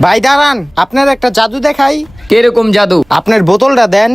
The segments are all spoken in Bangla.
ভাই দাঁড়ান আপনার একটা জাদু দেখাই। কীরকম জাদু? আপনার বোতলটা দেন।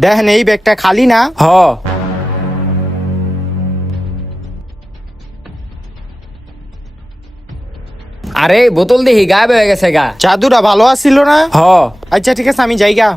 দেখেন এই ব্যাগটা খালি না? হ। আরে বোতল দেখি গায়েব হয়ে গেছে গা। জাদুটা ভালো আসছিল না? হ। আচ্ছা ঠিক আছে আমি যাইগা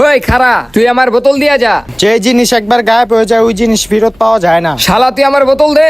ওই খারা তুই আমার বোতল দিয়া যা। যে জিনিস একবার গায়েব হয়ে যায় ওই জিনিস ফেরত পাওয়া যায় না। শালা তুই আমার বোতল দে।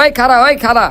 ওই খারা ওই খারা।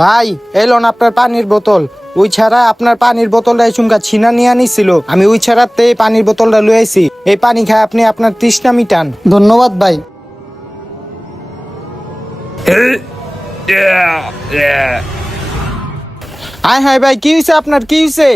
ভাই এলন আপনার পানির বোতল। ওই ছাড়া আপনার পানির বোতলটা চুমকা ছিনা নিয়ে আনিছিল আমি ওই ছাড়াতে এই পানির বোতলটা লুয়েছি এই পানি খায় আপনি আপনার তৃষ্ণা মিটান। ধন্যবাদ ভাই। হাই হাই ভাই কি হয়েছে আপনার? কি হয়েছে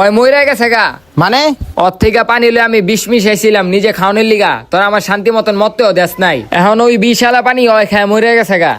ওই মইরা গেছে গা। মানে? ওর থেকে পানি লয়ে আমি বিষ মিশাইছিলাম নিজে খাওয়ানোর লিগা। তোর আমার শান্তি মতন মরতেও দেশ নাই। এখন ওই বিশালা পানি ওই খায় মরে গেছে গা।